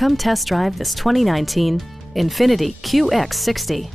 Come test drive this 2019 Infiniti QX60.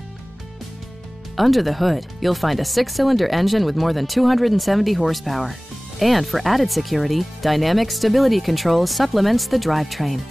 Under the hood, you'll find a six-cylinder engine with more than 270 horsepower. And for added security, Dynamic Stability Control supplements the drivetrain.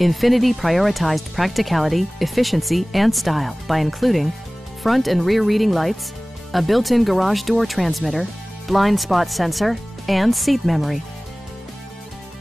Infiniti prioritized practicality, efficiency, and style by including front and rear reading lights, a built-in garage door transmitter, blind spot sensor, and seat memory.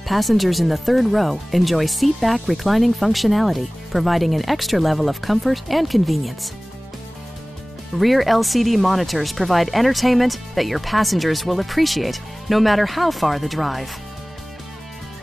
Passengers in the third row enjoy seat back reclining functionality, providing an extra level of comfort and convenience. Rear LCD monitors provide entertainment that your passengers will appreciate no matter how far the drive.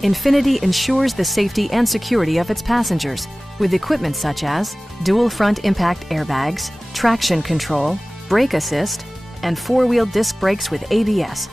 Infiniti ensures the safety and security of its passengers with equipment such as dual front impact airbags, traction control, brake assist, and four-wheel disc brakes with ABS.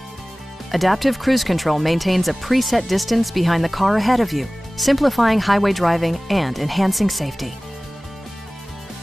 Adaptive Cruise Control maintains a preset distance behind the car ahead of you, simplifying highway driving and enhancing safety.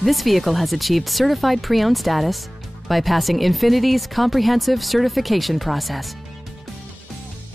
This vehicle has achieved certified pre-owned status by passing Infiniti's comprehensive certification process.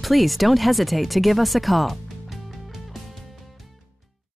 Please don't hesitate to give us a call